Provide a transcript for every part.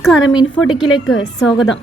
നമസ്കാരം ഇൻഫോടെക്കിലേക്ക് സ്വാഗതം.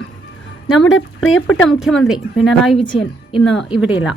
നമ്മുടെ പ്രിയപ്പെട്ട മുഖ്യമന്ത്രി പിണറായി വിജയൻ ഇന്ന് ഇവിടെയില്ല.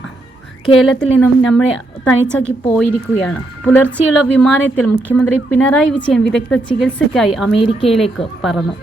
കേരളത്തിൽ നിന്നും നമ്മളെ തനിച്ചാക്കി പോയിരിക്കുകയാണ്. പുലർച്ചെയുള്ള വിമാനത്തിൽ മുഖ്യമന്ത്രി പിണറായി വിജയൻ വിദഗ്ധ ചികിത്സയ്ക്കായി അമേരിക്കയിലേക്ക് പറന്നു.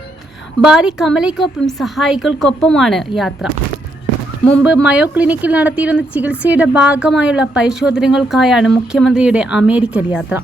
ഭാര്യ കമലയ്ക്കൊപ്പം സഹായികൾക്കൊപ്പമാണ് യാത്ര. മുമ്പ് മയോ ക്ലിനിക്കിൽ നടത്തിയിരുന്ന ചികിത്സയുടെ ഭാഗമായുള്ള പരിശോധനകൾക്കായാണ് മുഖ്യമന്ത്രിയുടെ അമേരിക്കൻ യാത്ര.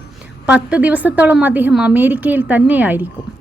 പത്ത് ദിവസത്തോളം അദ്ദേഹം അമേരിക്കയിൽ തന്നെയായിരിക്കും.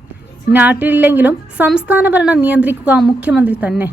നാട്ടിലില്ലെങ്കിലും സംസ്ഥാന ഭരണം നിയന്ത്രിക്കുക മുഖ്യമന്ത്രി തന്നെ.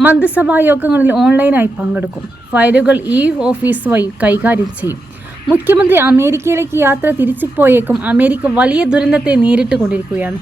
മന്ത്രിസഭാ യോഗങ്ങളിൽ ഓൺലൈനായി പങ്കെടുക്കും. ഫയലുകൾ ഇ ഓഫീസ് വഴി കൈകാര്യം ചെയ്യും. മുഖ്യമന്ത്രി അമേരിക്കയിലേക്ക് യാത്ര തിരിച്ചുപോയേക്കും അമേരിക്ക വലിയ ദുരന്തത്തെ നേരിട്ട് കൊണ്ടിരിക്കുകയാണ്.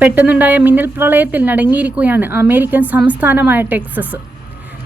പെട്ടെന്നുണ്ടായ മിന്നൽ പ്രളയത്തിൽ നടങ്ങിയിരിക്കുകയാണ് അമേരിക്കൻ സംസ്ഥാനമായ ടെക്സസ്.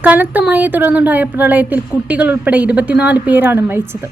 കനത്ത മഴയെ തുടർന്നുണ്ടായ പ്രളയത്തിൽ കുട്ടികൾ ഉൾപ്പെടെ ഇരുപത്തിനാല് പേരാണ് മരിച്ചത്.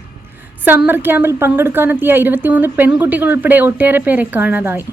സമ്മർ ക്യാമ്പിൽ പങ്കെടുക്കാനെത്തിയ ഇരുപത്തിമൂന്ന് പെൺകുട്ടികൾ ഉൾപ്പെടെ ഒട്ടേറെ പേരെ കാണാതായി.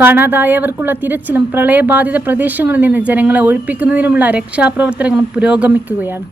കാണാതായവർക്കുള്ള തിരച്ചിലും പ്രളയബാധിത പ്രദേശങ്ങളിൽ നിന്ന് ജനങ്ങളെ ഒഴിപ്പിക്കുന്നതിനുമുള്ള രക്ഷാപ്രവർത്തനങ്ങളും പുരോഗമിക്കുകയാണ്.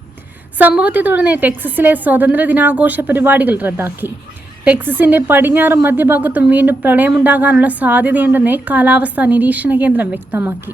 സംഭവത്തെ തുടർന്ന് ടെക്സസിലെ സ്വാതന്ത്ര്യ ദിനാഘോഷ പരിപാടികൾ റദ്ദാക്കി. ടെക്സസിന്റെ പടിഞ്ഞാറും മധ്യഭാഗത്തും വീണ്ടും പ്രളയമുണ്ടാകാനുള്ള സാധ്യതയുണ്ടെന്ന് കാലാവസ്ഥാ നിരീക്ഷണ കേന്ദ്രം വ്യക്തമാക്കി.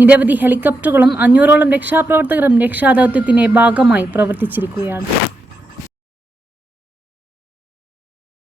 നിരവധി ഹെലികോപ്റ്ററുകളും അഞ്ഞൂറോളം രക്ഷാപ്രവർത്തകരും രക്ഷാദൗത്യത്തിന്റെ ഭാഗമായി പ്രവർത്തിച്ചിരിക്കുകയാണ്.